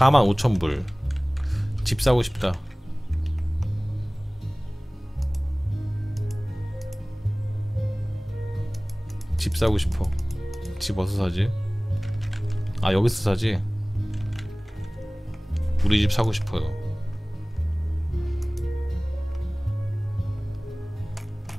45,000불. 집 사고 싶다. 집 사고 싶어. 집 어디서 사지? 아 여기서 사지? 우리 집 사고 싶어요.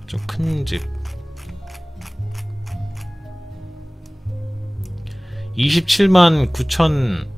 좀 큰 집. 27만 9천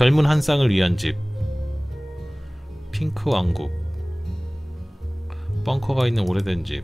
젊은 한 쌍을 위한 집 핑크 왕국 벙커가 있는 오래된 집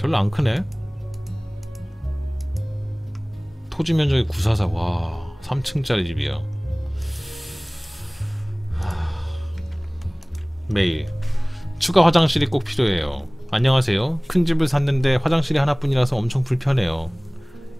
별로 안 크네 토지 면적이 944. 와, 3층짜리 집이야. 메일. 추가 화장실이 꼭 필요해요. 안녕하세요. 큰 집을 샀는데 화장실이 하나뿐이라서 엄청 불편해요.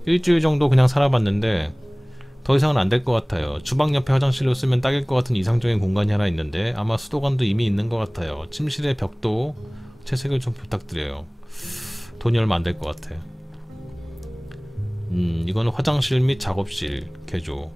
일주일 정도 그냥 살아봤는데 더 이상은 안 될 것 같아요. 주방 옆에 화장실로 쓰면 딱일 것 같은 이상적인 공간이 하나 있는데 아마 수도관도 이미 있는 것 같아요. 침실의 벽도 채색을 좀 부탁드려요. 돈이 얼마 안 될 것 같아. 음, 이거는 화장실 및 작업실 개조.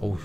어휴.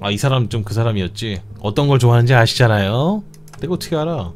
아, 이 사람 좀 그 사람이었지. 어떤 걸 좋아하는지 아시잖아요. 내가 어떻게 알아?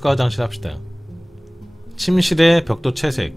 추가 화장실 합시다. 침실의 벽도 채색.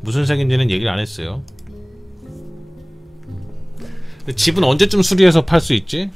무슨 색인지는 얘기를 안 했어요. 집은 언제쯤 수리해서 팔 수 있지?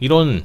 이런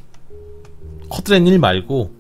허드렛 일 말고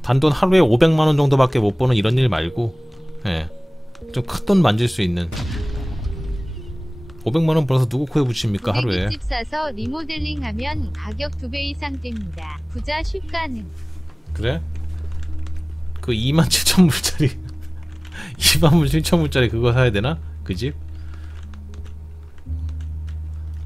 단돈 하루에 500만원 정도밖에 못 버는 이런 일 말고 예. 좀 큰 돈 만질 수 있는 500만원 벌어서 누구 코에 붙입니까 하루에 집 사서 리모델링하면 가격 두배 이상 뗍니다. 부자 쉽 가능. 그래? 그 2만 7천 불짜리 2만 7천 불짜리 그거 사야 되나? 그 집?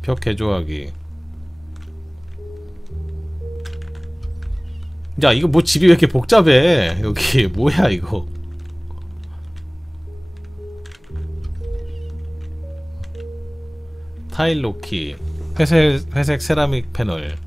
벽 개조하기 야 이거 뭐 집이 왜 이렇게 복잡해 여기 뭐야 이거 타일 놓기 회색, 회색 세라믹 패널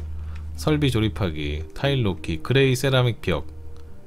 설비 조립하기 타일 놓기 gray 세라믹 벽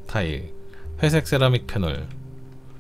타일 회색 세라믹 패널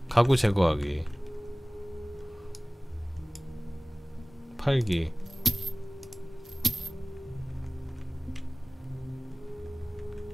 가구 제거하기 팔기.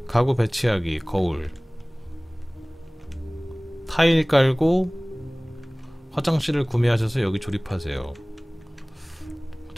가구 배치하기 거울. 타일 깔고 화장실을 구매하셔서 여기 조립하세요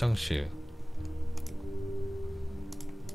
화장실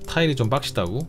타일이 좀 빡시다고?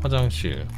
화장실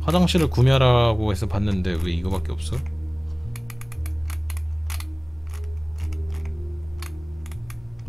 화장실을 구매하라고 해서 봤는데 왜 이거밖에 없어?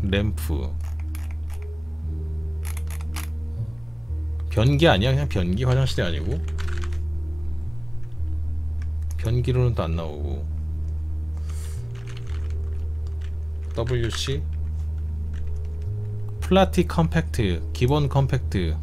램프 변기 아니야? 그냥 변기 화장실이 아니고 변기로는 또 안 나오고. WC 플라티 compact 기본 compact.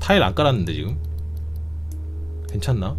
타일 안 깔았는데 지금? 괜찮나?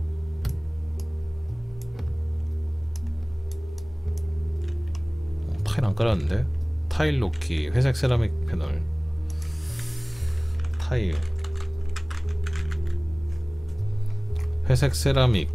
타일 안 깔았는데? 타일 놓기 회색 세라믹 패널. 타일 회색 세라믹.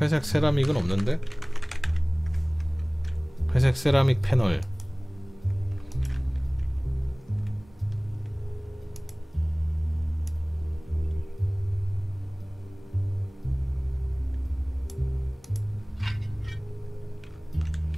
회색 세라믹은 없는데? 회색 세라믹 패널.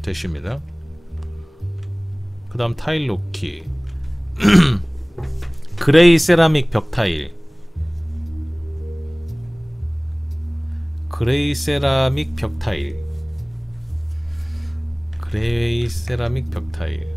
되십니다. 그 다음 타일 놓기 그레이 세라믹 벽 타일. 그레이 세라믹 벽 타일. 그레이 세라믹 벽 타일.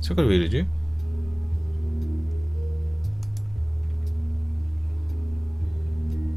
색깔 왜 이러지?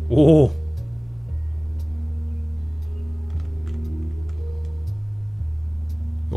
오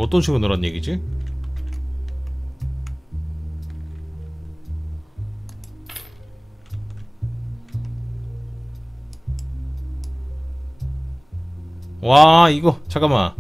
어떤 식으로 넣으란 얘기지? 와 이거 잠깐만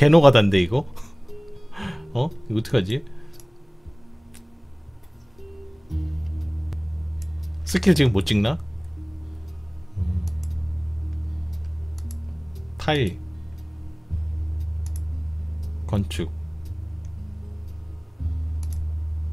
개노가다인데 이거? 어? 이거 어떡하지? 스킬 지금 못 찍나? 음. 타일 건축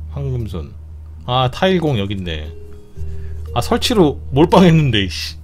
황금손 아 타일공 여깄네 아 설치로 몰빵했는데 이씨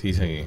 세상에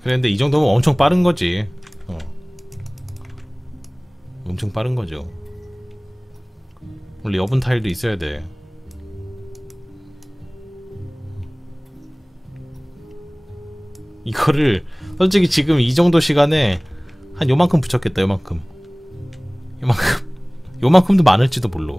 그런데 이 정도면 엄청 빠른 거지. 어. 엄청 빠른 거죠. 원래 여분 타일도 있어야 돼. 이거를 솔직히 지금 이 정도 시간에 한 요만큼 붙였겠다. 요만큼. 요만큼. 요만큼도 많을지도 몰라.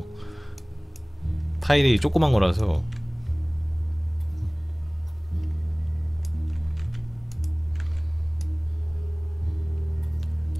타일이 조그만 거라서.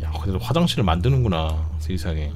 야, 그래도 화장실을 만드는구나. 세상에.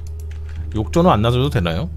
욕조는 안 놔줘도 되나요?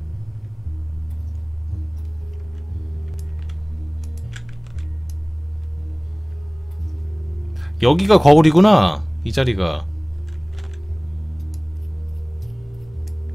여기가 거울이구나. 이 자리가.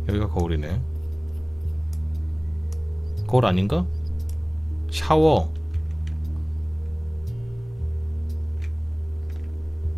여기가 거울이네. 거울 아닌가? 샤워.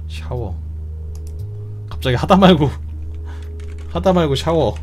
샤워. 갑자기 하다 말고 하다 말고 샤워.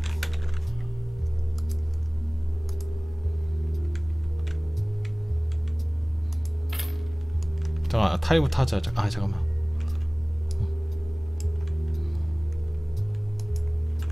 잠깐 하자. 잠- 아 잠깐만.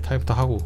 타일부터 하고.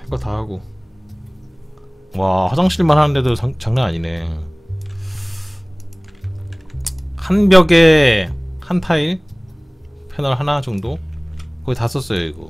할 거 다 하고. 와 화장실만 하는데도 상- 장난 아니네. 한 벽에 한 타일 패널 하나 정도 거의 다 썼어요 이거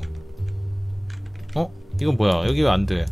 어? 이건 뭐야 여기 왜 안돼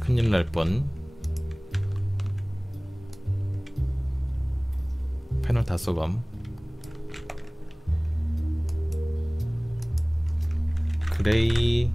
큰일 날 뻔 패널 다 써감 그레이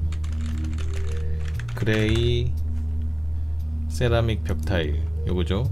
그레이 세라믹 벽 타일. 요거죠?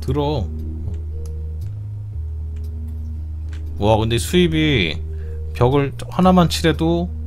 들어. 와 근데 수입이 벽을 하나만 칠해도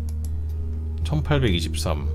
1823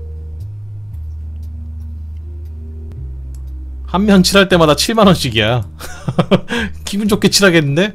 한 면 칠할 때마다 7만원씩이야 기분 좋게 칠하겠는데?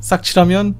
싹 칠하면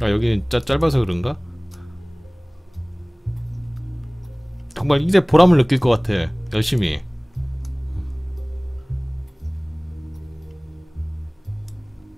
아 여기는 짜, 짧아서 그런가? 정말 이제 보람을 느낄 것 같아 열심히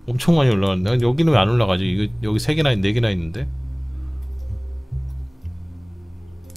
엄청 많이 올라갔네 여기는 왜 안 올라가지? 이거 여기 세 개나 네 개나 있는데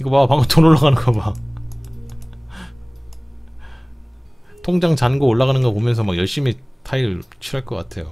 이거 봐 방금 돈 올라가는 거봐 통장 잔고 올라가는 거 보면서 막 열심히 타일 칠할 것 같아요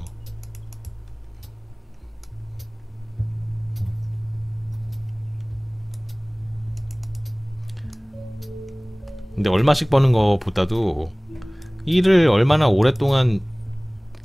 근데 얼마씩 버는 거보다도 일을 얼마나 오랫동안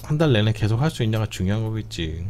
한 달 내내 계속 할 수 있냐가 중요한 거겠지.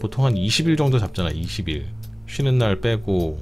보통 한 20일 정도 잡잖아. 20일. 쉬는 날 빼고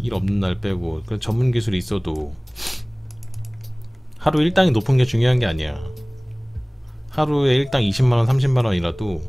일 없는 날 빼고 그 전문 기술이 있어도 하루 일당이 높은 게 중요한 게 아니야. 하루에 일당 20만원, 30만원이라도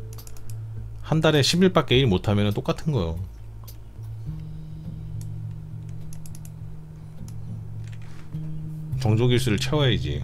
한 달에 10일밖에 일 못하면 똑같은 거요. 정조길수를 채워야지.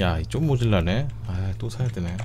야, 이좀 모질라네. 아, 또 사야 되네.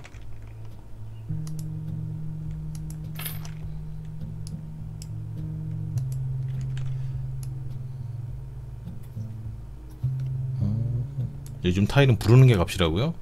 요즘 타일은 부르는 게 값이라고요?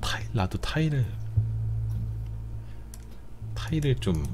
타일 나도 타일을 타일을 좀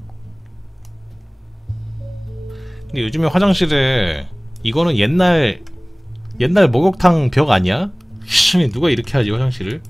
근데 요즘에 화장실에 이거는 옛날 옛날 목욕탕 벽 아니야? 씨, 누가 이렇게 하지 화장실을?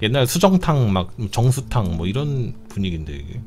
옛날 수정탕 막 정수탕 뭐 이런 분위기인데 이게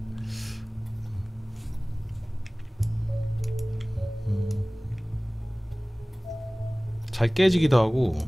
잘 깨지기도 하고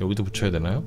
여기도 붙여야 되나요?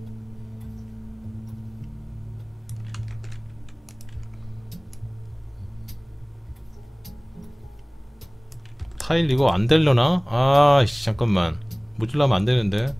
타일 이거 안 될려나? 아씨 잠깐만. 모질라면 안 되는데.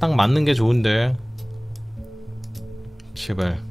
딱 맞는 게 좋은데. 제발.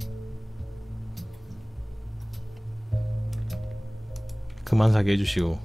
그만 사게 해주시오.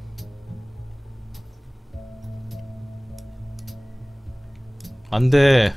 안돼.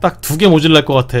딱 두 개 모질랄 것 같아.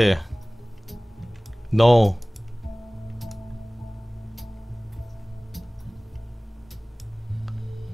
No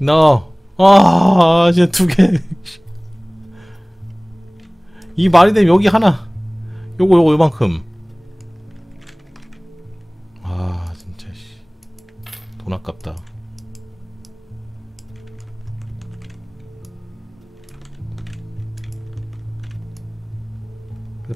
No 아 진짜 두 개 이 말이 되면 여기 하나. 요거 요거 요만큼. 아 진짜 씨. 돈 아깝다.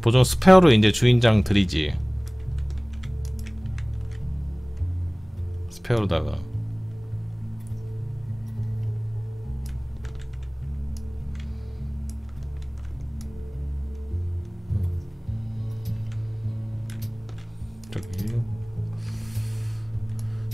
보통 스페어로 이제 주인장 드리지. 스페어로다가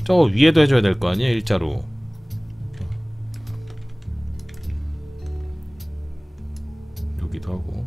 저 위에도 해줘야 될 거 아니야 일자로? 여기도 하고.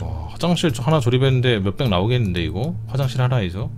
와, 화장실 하나 조립했는데 몇백 나오겠는데 이거? 화장실 하나에서?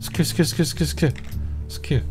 skill skill skill skill skill. skill.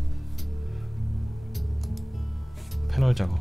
패널 작업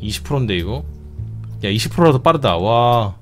20%인데 이거? 야 20%라도 빠르다. 와.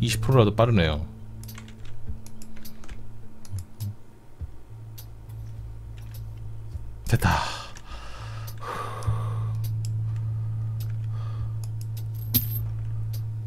20%라도 빠르네요. 됐다.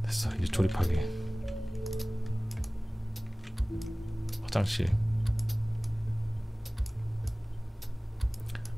됐어 이제 조립하기 화장실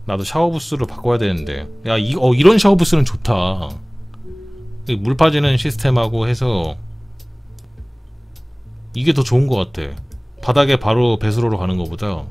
나도 샤워 부스로 바꿔야 되는데. 야 이, 어, 이런 샤워 부스는 좋다. 이물 빠지는 시스템하고 해서 이게 더 좋은 것 같아. 바닥에 바로 배수로로 가는 것보다.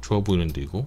좋아 보이는데 이거?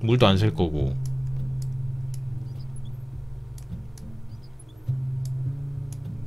물도 안 셀 거고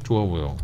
좋아 보여.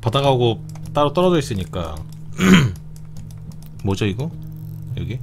바닥하고 따로 떨어져 있으니까 뭐죠 이거? 여기?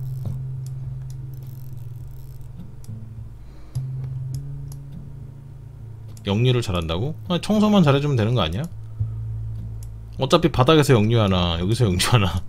역류를 잘한다고? 아, 청소만 잘해주면 되는 거 아니야? 어차피 바닥에서 역류하나 여기서 역류하나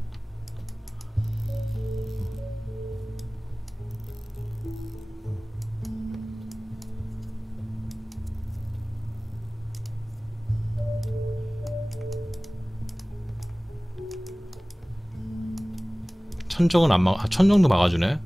천정은 안 막, 아, 천정도 막아주네.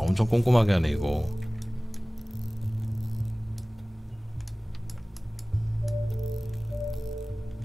엄청 꼼꼼하게 하네 이거.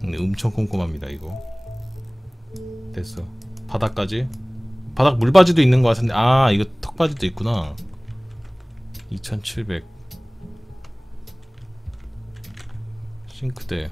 음, 엄청 꼼꼼합니다 이거. 됐어. 바닥까지? 바닥 물바지도 있는 것 같은데 아 이거 턱바지도 있구나. 2700 싱크대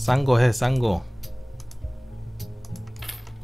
싼 거 해, 싼 거.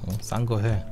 어, 싼거 해.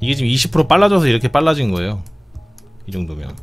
이게 지금 20% 빨라져서 이렇게 빨라진 거예요. 이 정도면.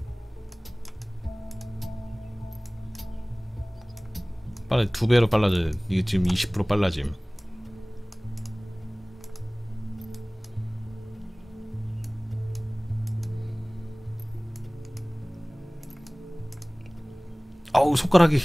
빨라 두 배로 빨라져요. 이게 지금 20% 빨라짐. 아우 손가락이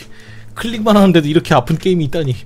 클릭만 하는데도 이렇게 아픈 게임이 있다니.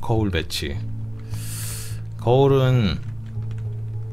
거울 배치. 거울은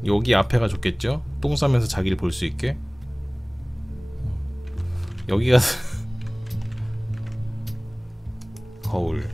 여기 앞에가 좋겠죠? 똥 싸면서 자기를 볼 수 있게. 여기가 거울.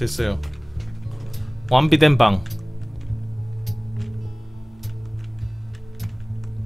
됐어요. 완비된 방.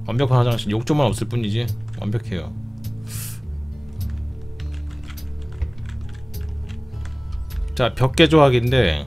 완벽한 화장실. 욕조만 없을 뿐이지 완벽해요. 자, 벽 개조하기인데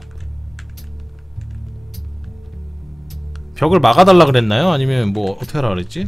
벽을 막아달라 그랬나요? 아니면 뭐 어떻게 하라 그랬지?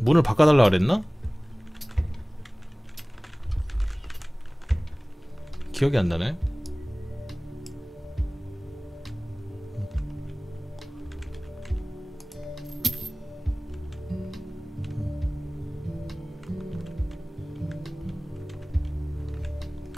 문을 바꿔달라 그랬나? 기억이 안 나네.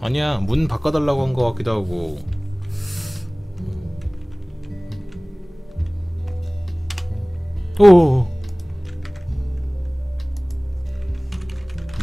아니야 문 바꿔달라고 한 것 같기도 하고 오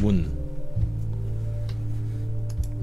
문.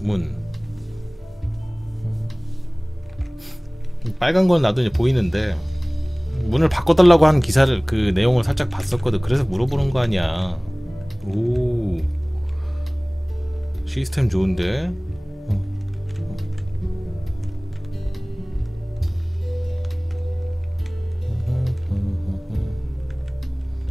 문. 빨간 건 나도 이제 보이는데 문을 바꿔달라고 한 기사를 그 내용을 살짝 봤었거든. 그래서 물어보는 거 아니야. 오 시스템 좋은데.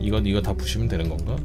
이건 이거 다 부시면 되는 건가?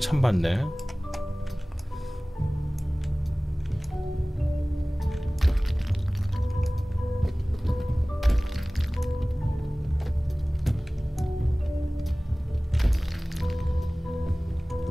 참 많네.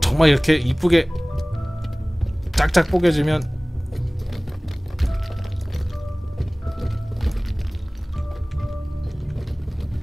정말 이렇게 이쁘게 짝짝 뽀개지면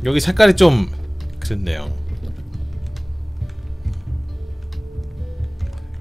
여기 색깔이 좀 그렇네요.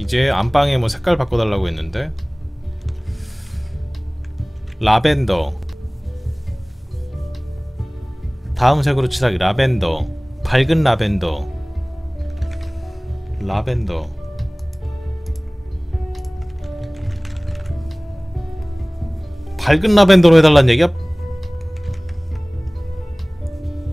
이제 안방에 뭐 색깔 바꿔달라고 했는데? 라벤더. 다음 색으로 칠하기 라벤더. 밝은 라벤더. 라벤더. 밝은 라벤더로 해달란 얘기야?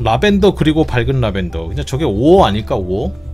라벤더 그리고 밝은 라벤더. 그냥 저게 5호 아닐까 5호?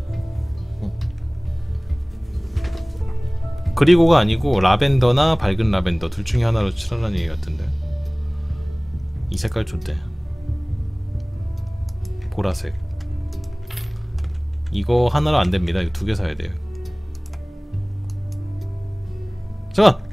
그리고가 아니고 라벤더나 밝은 라벤더 둘 중에 하나로 칠하라는 얘기 같은데. 이 색깔 좋대. 보라색. 이거 하나로 안 됩니다. 이거 두 개 사야 돼요. 잠깐!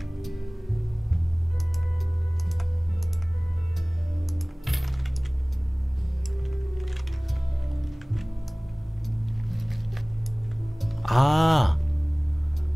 아,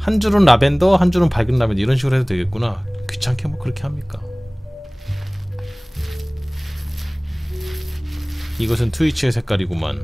한 줄은 라벤더, 한 줄은 밝은 라벤더 이런 식으로 해도 되겠구나. 귀찮게 뭐 그렇게 합니까? 이것은 트위치의 색깔이구만.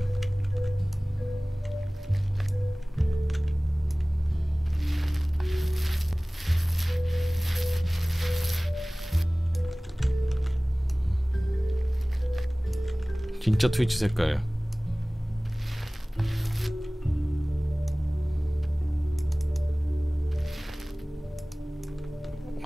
진짜 트위치 색깔.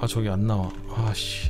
아 저기 안 나와. 아씨.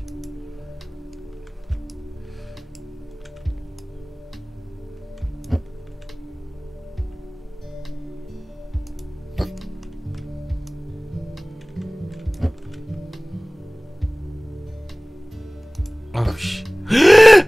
아우 씨.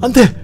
안 돼.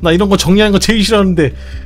나 이런 거 정리하는 거 제일 싫어하는데.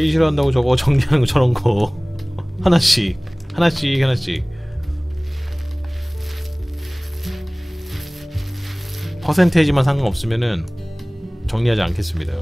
제일 싫어한다고 저거 정리하는 거 저런 거 하나씩 하나씩 하나씩 퍼센테이지만 상관없으면은 정리하지 않겠습니다.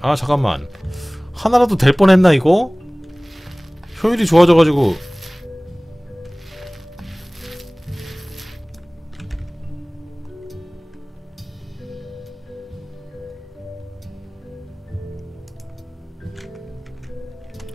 아 잠깐만. 하나라도 될 뻔했나 이거? 효율이 좋아져가지고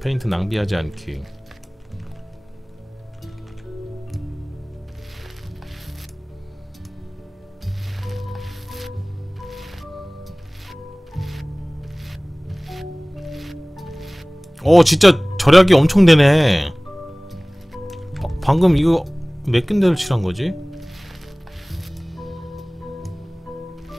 페인트 낭비하지 않기 어 진짜 절약이 엄청 되네. 바- 방금 이거 몇 군데를 칠한 거지?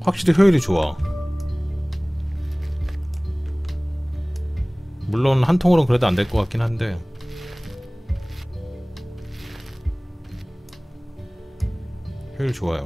확실히 효율이 좋아. 물론 한 통으로는 그래도 안 될 것 같긴 한데. 효율 좋아요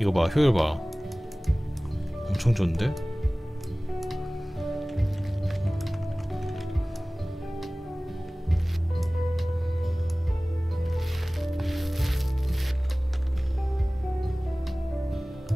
이거 봐 효율 봐 엄청 좋은데?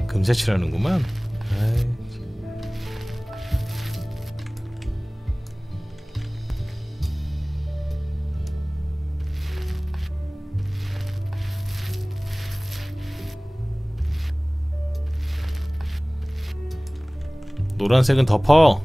금세 칠하는구만 노란색은 덮어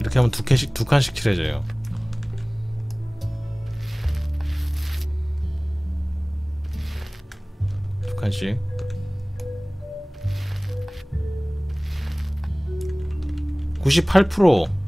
이렇게 하면 두 칸씩 두 칸씩 칠해져요. 두 칸씩. (98%) 아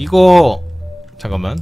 이거 잠깐만.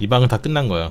이 방은 다 끝난 거야.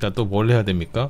자 또 뭘 해야 됩니까?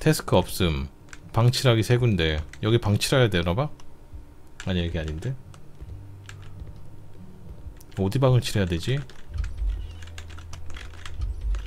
task 없음 방칠하기 세 군데. 여기 방칠해야 되나봐? 아니 여기 아닌데. 어디 방을 칠해야 되지?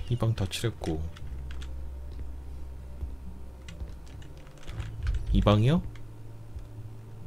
이 방 다 칠했고. 이 방이요?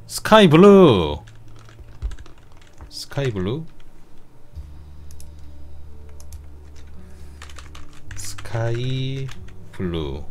sky blue! 스카이 블루? 스카이 블루.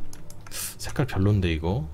색깔 별론데 이거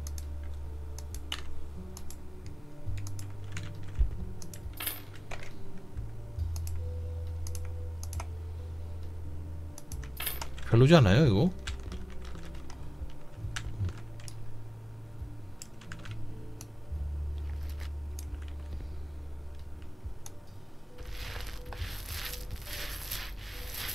별로지 않아요 이거?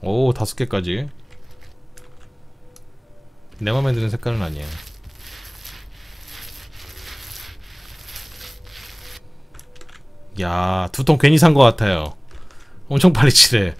오 다섯 개까지. 내 맘에 드는 색깔은 아니야. 야 두 통 괜히 산 것 같아요. 엄청 빨리 칠해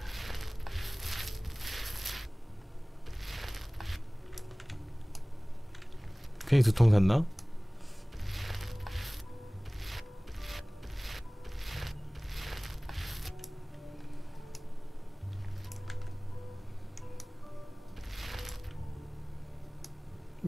괜히 두통 샀나?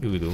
여기도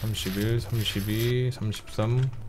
31, 32, 33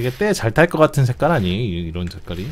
되게 때 잘 탈 것 같은 색깔? 이- 이런 색깔이?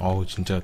어우 진짜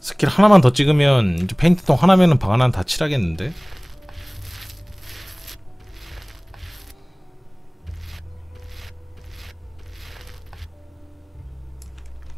스킬 하나만 더 찍으면 이제 페인트통 하나면은 방 하나 다 칠하겠는데?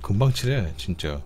금방 칠해 진짜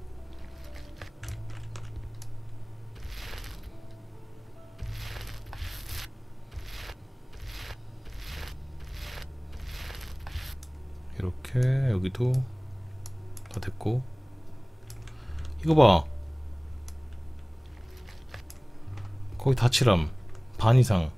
여기도 다 됐고. 이거 봐. 거기 다 칠함. 반 이상.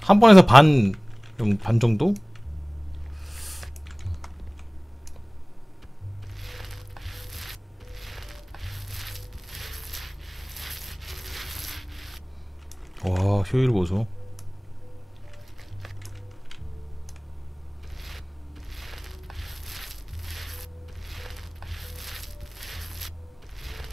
한 번에서 반, 좀반 정도?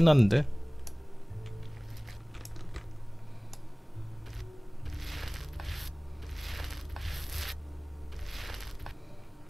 끝났는데?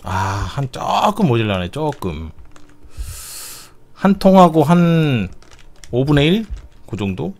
아, 한 조금 모질라네, 조금. 한 통하고 한 5분의 1? 그 정도?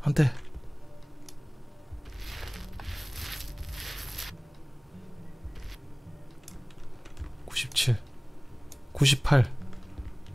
한테. (97) (98)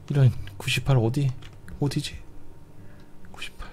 이런 (98) 어디? 어디지? (98)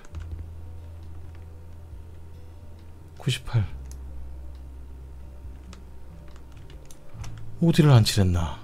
(98) 어디를 안 칠했나?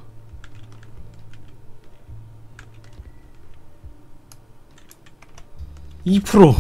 (2%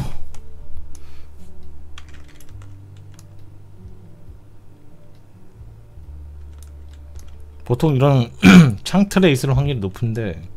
보통 이런 창틀에 있을 확률이 높은데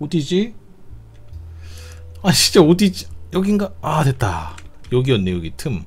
어디지? 아 진짜 어디지? 여긴가? 아 됐다 여기였네 여기 틈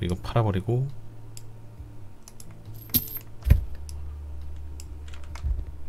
이거 팔아버리고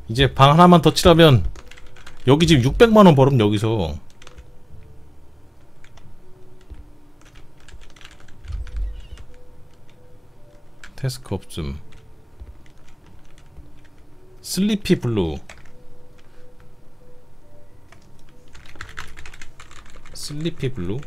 이제 방 하나만 더 칠하면 여기 지금 600만원 벌음 여기서 task 없음 sleepy blue sleepy blue.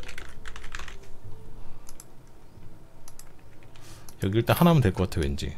여기 일단 하나면 될 것 같아 왠지.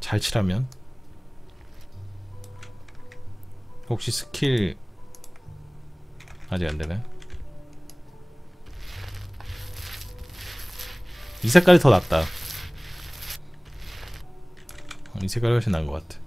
잘 칠하면. 혹시 스킬 아직 안되네. 이 색깔이 더 낫다. 어, 이 색깔이 훨씬 나은 것 같아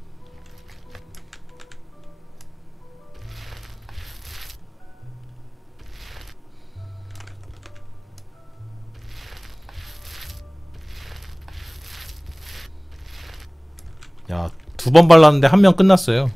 두 번 발랐는데 한 명 끝났어요.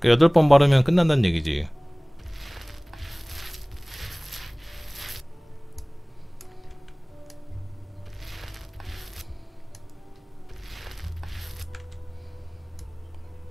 그 여덟 번 바르면 끝난다는 얘기지.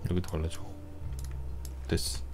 여기도 발라줘. 됐어.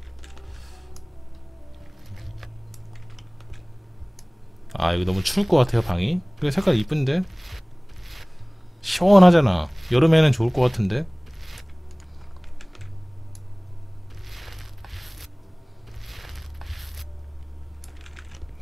아 여기 너무 추울 것 같아요 방이. 그래 색깔 이쁜데 시원하잖아. 여름에는 좋을 것 같은데.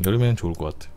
여름에는 좋을 것 같아.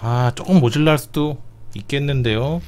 아 조금 모질랄 수도 있겠는데요.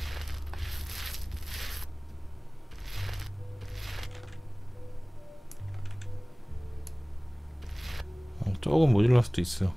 조금 모질랄 수도 있어.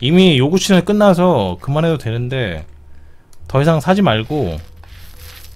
이미 요구치는 끝나서 그만해도 되는데 더 이상 사지 말고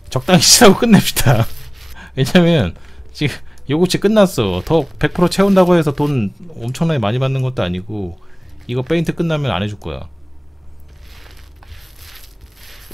적당히 치라고 끝냅시다. 왜냐면 지금 요구치 끝났어. 더 100% 채운다고 해서 돈 엄청나게 많이 받는 것도 아니고 이거 페인트 끝나면 안 해줄 거야.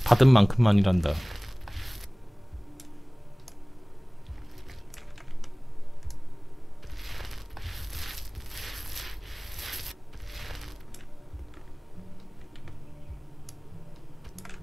받은 만큼만이란다.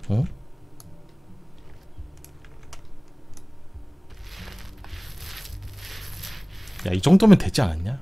어? 야, 이 정도면 되지 않았냐?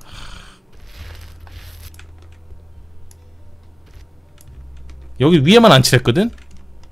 여기 위에만 안 칠했거든?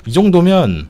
이 정도면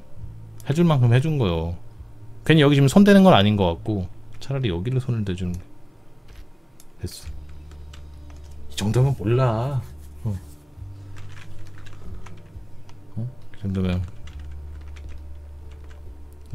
해줄 만큼 해준 거요. 괜히 여기 지금 손 대는 건 아닌 것 같고 차라리 여기를 손을 대주는 게 됐어. 이 정도면 몰라. 어. 어? 이 정도면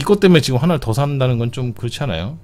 이것 때문에 지금 하나를 더 산다는 건 좀 그렇지 않아요?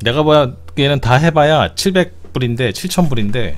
내가 보기에는 다 해봐야 700불인데 7000불인데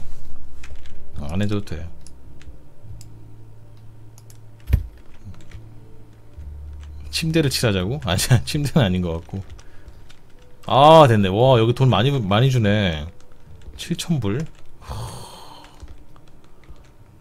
안 해도 돼. 침대를 칠하자고? 아니 야 침대는 아닌 것 같고. 아 됐네. 와 여기 돈 많이 많이 주네. 7000불?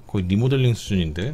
거의 리모델링 수준인데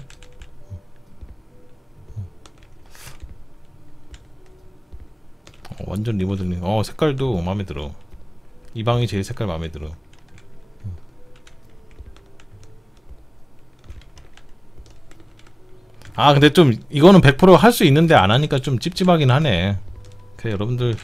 완전 리모델링 어 색깔도 마음에 들어. 이 방이 제일 색깔 마음에 들어. 아 근데 좀 이거는 100%할 수 있는데 안 하니까 좀 찝찝하긴 하네. 그래 여러분들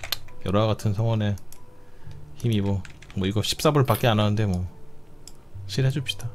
여러 같은 성원에 힘입어. 뭐 이거 14불 밖에 안 하는데 뭐 실해줍시다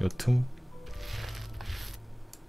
여튼.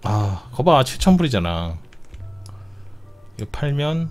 아 거봐. 7천불이잖아. 이거 팔면.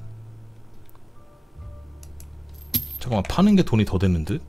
잠깐만 파는 게 돈이 더 되는 듯?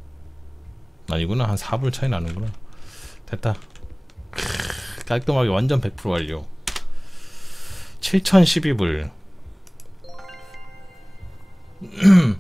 아니구나. 한 4불 차이 나는구나. 됐다. 크으, 깔끔하게 완전 100% 완료. 7012불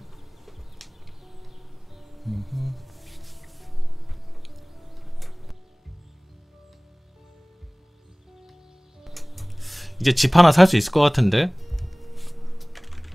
이제 집 하나 살 수 있을 것 같은데?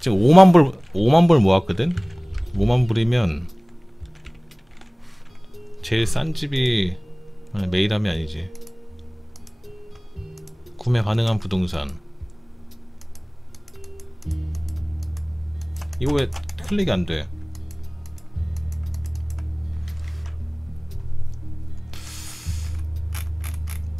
지금 5만 불 5만 불 모았거든? 5만 불이면 제일 싼 집이 아니, 메이람이 아니지. 구매 가능한 부동산. 이거 왜 클릭이 안돼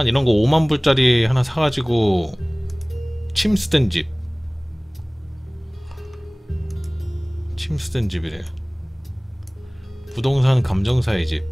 한 이런 거 5만 불짜리 하나 사가지고 침수된 집. 침수된 집이래. 부동산 감정사의 집.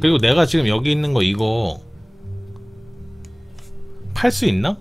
그리고 내가 지금 여기 있는 거 이거 팔 수 있나?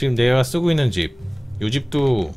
지금 내가 쓰고 있는 집. 요 집도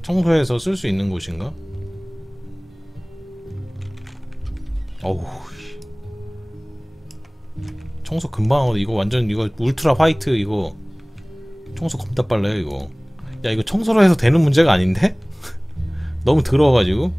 청소해서 쓸 수 있는 곳인가? 어우. 청소 금방 하고 이거 완전 이거 울트라 화이트 이거 청소 겁나 빨라요 이거. 야 이거 청소로 해서 되는 문제가 아닌데? 너무 더러워가지고.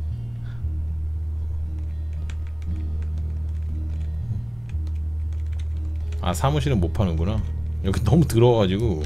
아 사무실은 못 파는구나. 여기 너무 더러워가지고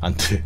안돼.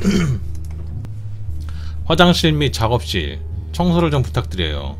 화장실 및 작업실 청소를 좀 부탁드려요.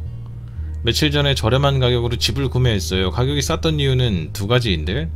며칠 전에 저렴한 가격으로 집을 구매했어요. 가격이 쌌던 이유는 두 가지인데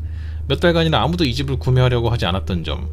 몇 달간이나 아무도 이 집을 구매하려고 하지 않았던 점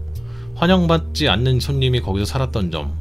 환영받지 않는 손님이 거기서 살았던 점.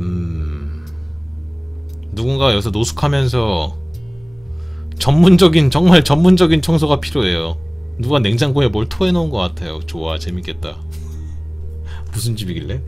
음... 누군가 여기서 노숙하면서 전문적인 정말 전문적인 청소가 필요해요. 누가 냉장고에 뭘 토해 놓은 것 같아요. 좋아 재밌겠다. 무슨 집이길래?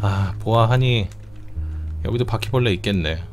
아 보아하니 여기도 바퀴벌레 있겠네.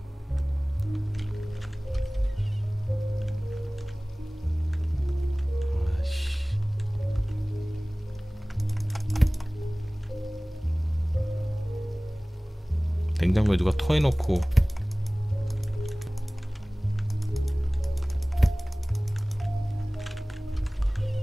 냉장고에 누가 토해놓고.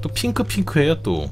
또 핑크핑크해요 또.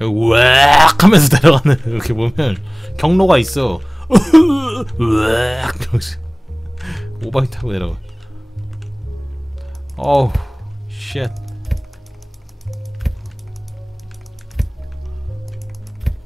우악 하면서 내려가는 이렇게 보면 경로가 있어. 우악 오바이트하고 내려가. 어우 shit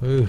으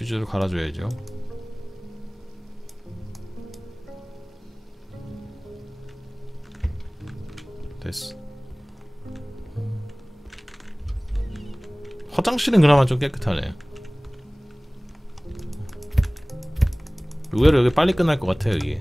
퓨즈를 갈아줘야죠. 됐어. 화장실은 그나마 좀 깨끗하네. 의외로 여기 빨리 끝날 것 같아 여기.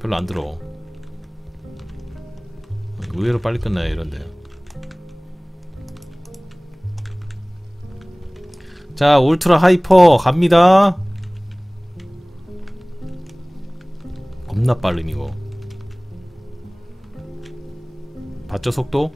별로 안 들어. 의외로 빨리 끝나요 이런데. 자 ultra hyper 갑니다. 겁나 빠름 이거. 봤죠 속도?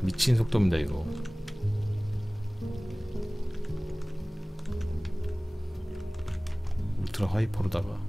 미친 속도입니다 이거. 울트라 하이퍼로다가.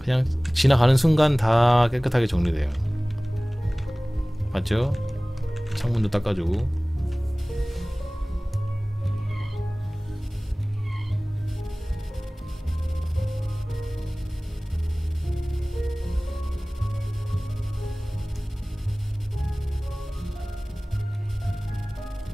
그냥 지나가는 순간 다 깨끗하게 정리돼요 맞죠? 창문도 닦아주고.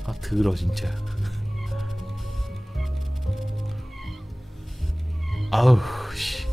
아 더러 진짜. 아우 씨.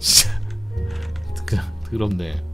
진짜. 더럽네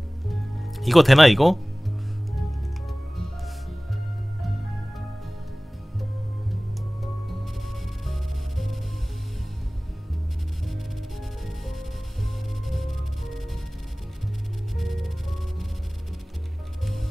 이거 되나 이거?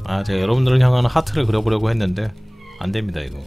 아 제가 여러분들을 향하는 하트를 그려보려고 했는데 안됩니다 이거.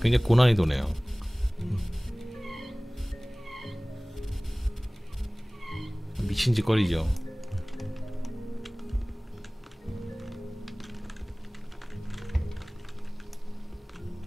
굉장히 고난이도네요. 미친 짓거리죠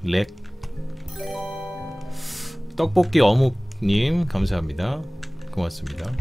렉. 떡볶이 어묵님 감사합니다. 고맙습니다.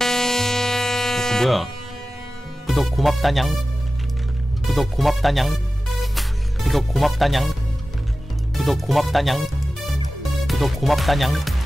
어, 뭐야? 구독 고맙다냥. 구독 고맙다냥. 구독 고맙다냥. 구독 고맙다냥. 구독 고맙다냥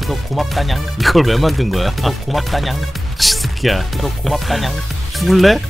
구독 고맙다냥 이걸 왜 만든 거야? 구독 고맙다냥 이 새끼야 구독 고맙다냥 죽을래?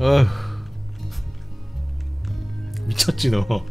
어휴 미쳤지 너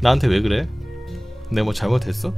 나한테 왜 그래? 내가 뭐 잘못했어?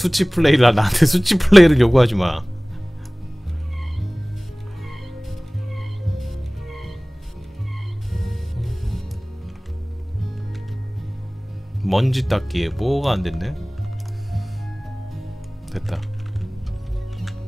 수치 플레이라 나한테 수치 플레이를 요구하지 마. 먼지 닦기에 뭐가 안 됐네? 됐다.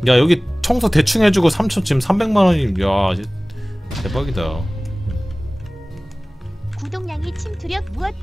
야 여기 청소 대충 해주고 3천 지금 300만 원이 야 대박이다. 구독량이 침투력 무엇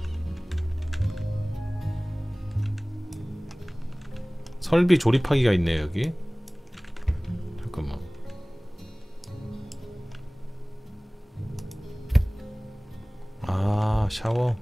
설비 조립하기가 있네 여기. 잠깐만. 아 샤워.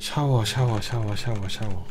샤워 샤워 샤워 샤워 샤워.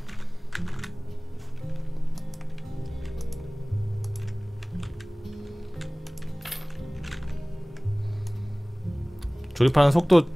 조립하는 속도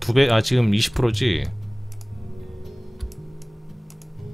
두 배, 아 지금 20%지.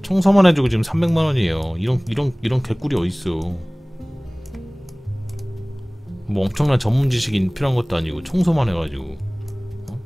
청소만 해주고 지금 300만 원이에요. 이런 이런 이런 개꿀이 어딨어? 뭐 엄청난 전문 지식이 필요한 것도 아니고 청소만 해가지고 어?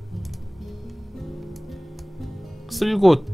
쓸고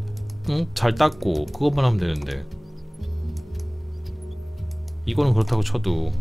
응? 잘 닦고 그것만 하면 되는데 이거는 그렇다고 쳐도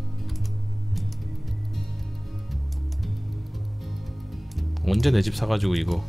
언제 내 집 사가지고 이거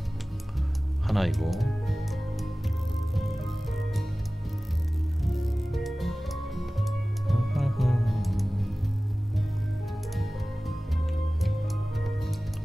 하나 이거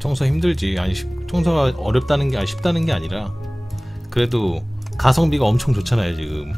청소 힘들지. 아니 쉽- 청소가 어렵다는 게 아니 쉽다는 게 아니라 그래도 가성비가 엄청 좋잖아요 지금.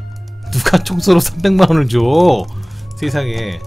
누가 청소로 300만 원을 줘? 세상에.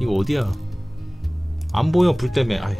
이거 어디야? 안 보여 불 때문에. 아이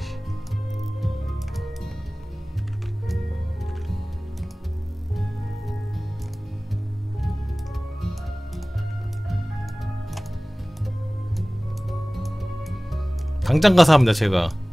당장 가서 합니다 제가. 예?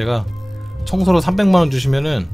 제가 청소로 300만원 주시면은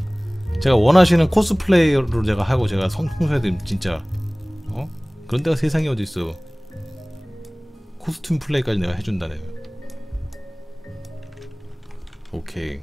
제가 원하시는 코스플레이로 제가 하고 제가 성- 청소해드리면 진짜. 어? 그런 데가 세상에 어딨어? 코스튬 플레이까지 내가 해준다 내가 오케이.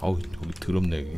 아우 여기 더럽네 여기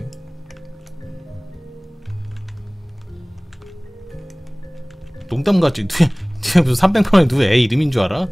농담 같지? 뒤에, 뒤에 무슨 300만원이 누구 애 이름인 줄 알아?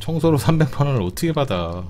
청소로 300만원을 어떻게 받아?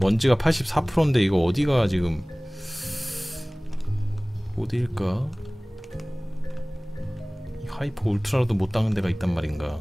먼지가 84%인데 이거 어디가 지금? 어디일까? 이 하이퍼 울트라로도 못 닦는 데가 있단 말인가?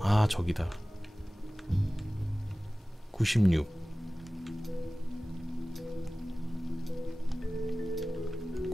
아 저기다. 96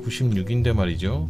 96인데 말이죠.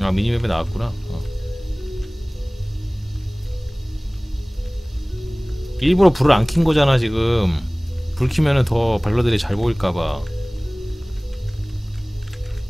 아 미니맵에 나왔구나. 어. 일부러 불을 안 킨 거잖아 지금. 불 켜면은 더 발로들이 잘 보일까봐.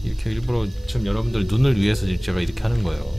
이렇게 일부러 좀 여러분들 눈을 위해서 지금 제가 이렇게 하는 거예요.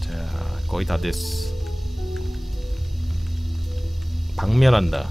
자, 거의 다 됐어. 박멸한다.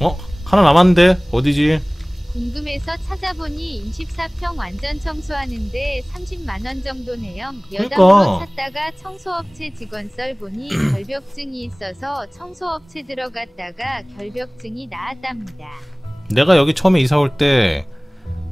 어? 하나 남았는데 어디지? 궁금해서 찾아보니 24평 완전 청소하는데 30만원 정도네요. 그러니까. 여담으로 찾다가 청소업체 직원 썰 보니 결벽증이 있어서 청소업체 들어갔다가 결벽증이 나았답니다. 내가 여기 처음에 이사 올 때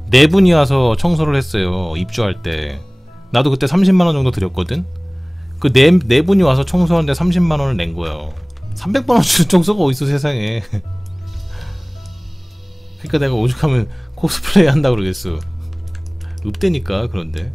네 분이 와서 청소를 했어요. 입주할 때. 나도 그때 30만 원 정도 들였거든. 그 네 네 분이 와서 청소하는데 30만 원을 낸 거예요. 300만 원 주는 청소가 어딨어 세상에. 그러니까 내가 오죽하면 코스프레이 한다 그러겠어. 읍대니까 그런데.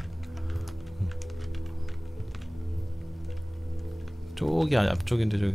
저기 아- 앞쪽인데 저기.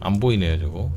안 보이네요 저거.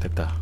됐다.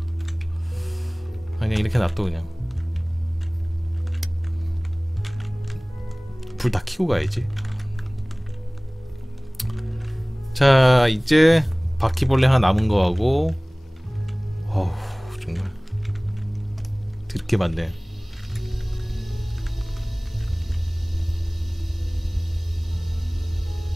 그냥 이렇게 놔둬 그냥 불 다 켜고 가야지. 자 이제 바퀴벌레 하나 남은 거하고 어우 정말. 드럽게 많네.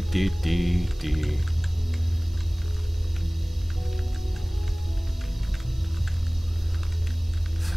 띠띠띠띠띠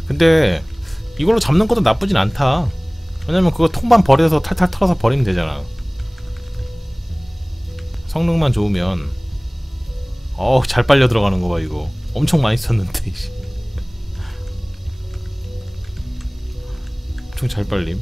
근데 이걸로 잡는 것도 나쁘진 않다. 왜냐면 그거 통만 버려서 탈탈 털어서 버리면 되잖아. 성능만 좋으면 어우 잘 빨려 들어가는 거 봐 이거. 엄청 많이 썼는데 이씨. 엄청 잘 빨림.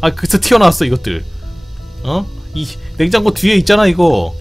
아 그래서 튀어나왔어 이것들. 어? 이 냉장고 뒤에 있잖아 이거.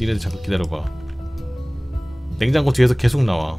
니네들 잠깐 기다려봐. 냉장고 뒤에서 계속 나와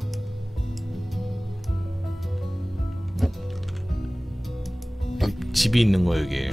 집이 있는 거야 여기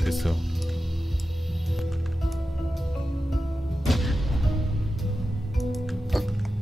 됐어.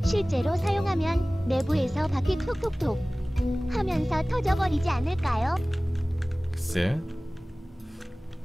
실제로 사용하면 내부에서 바퀴 톡톡톡 하면서 터져버리지 않을까요? 글쎄.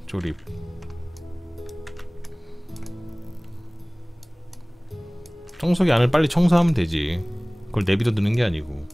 조립. 청소기 안을 빨리 청소하면 되지 그걸 내비둬 두는 게 아니고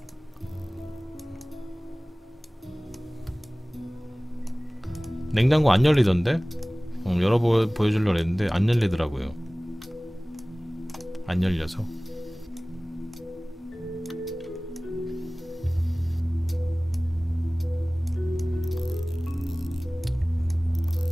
냉장고 안 열리던데? 어, 열어보 보여주려고 했는데 안 열리더라고요 안 열려서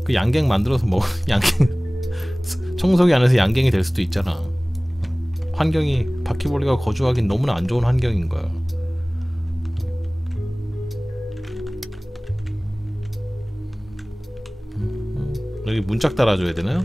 그 양갱 만들어서 먹 양갱 청소기 안에서 양갱이 될 수도 있잖아. 환경이 바퀴벌레가 거주하기 너무나 안 좋은 환경인 거야. 여기 문짝 달아줘야 되나요?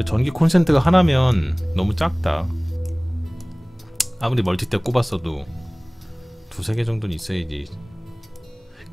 근데 전기 콘센트가 하나면 너무 작다. 아무리 멀티때 꼽았어도 두세 개 정도는 있어야지.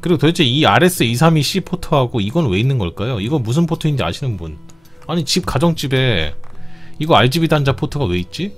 그리고 도대체 이 RS232C 포트하고 이건 왜 있는 걸까요? 이거 무슨 포트인지 아시는 분? 아니 집 가정집에 이거 RGB 단자 포트가 왜 있지?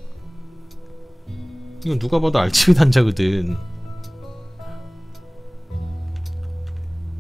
이거 누가 봐도 RGB 단자거든.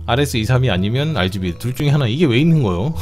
RS232 아니면 RGB 둘 중에 하나 이게 왜 있는 거요?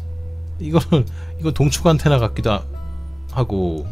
이거는 이거 동축 안테나 같기도 하- 하고.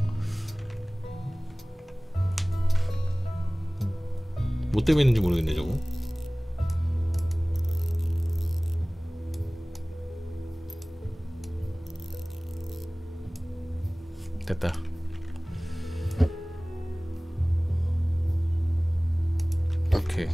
뭐 때문에 있는지 모르겠네 저거. 됐다. 오케이.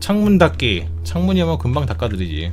창문 닫기. 창문이면 금방 닦아드리지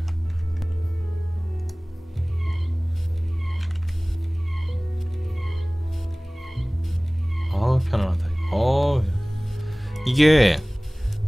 아 편안하다. 어 이게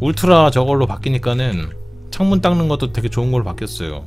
울트라 저걸로 바뀌니까는 창문 닦는 것도 되게 좋은 걸로 바뀌었어요.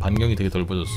반경이 되게 넓어졌어.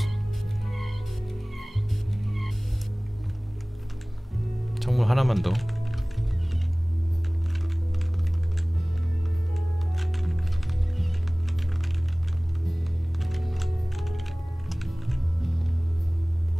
창문 하나만 더.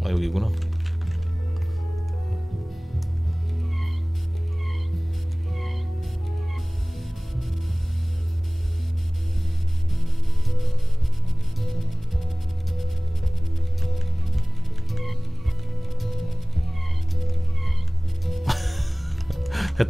아 여기구나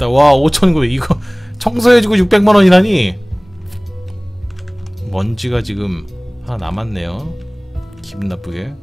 됐다 와 5,900 이거 청소해주고 600만원이라니? 먼지가 지금 하나 남았네요. 기분 나쁘게.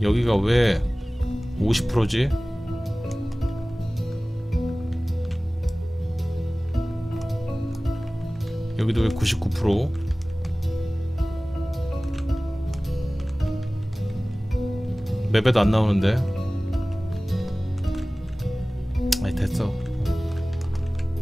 여기가 왜 50%지? 여기도 왜 99%? 맵에도 안 나오는데. 아니 됐어.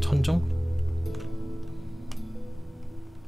천정?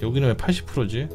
여기는 왜 80%지?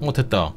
어 됐다.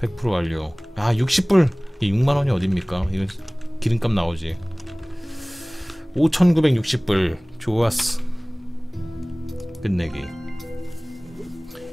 100% 완료. 아 60불. 이 6만 원이 어딥니까? 이거 기름값 나오지. 5,960불. 좋았어. 끝내기.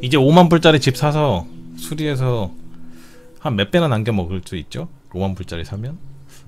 이제 5만 불짜리 집 사서 수리해서 한 몇 배나 남겨 먹을 수 있죠? 5만 불짜리 사면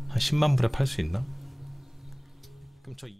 한 10만 불에 팔 수 있나? 그럼 저 이-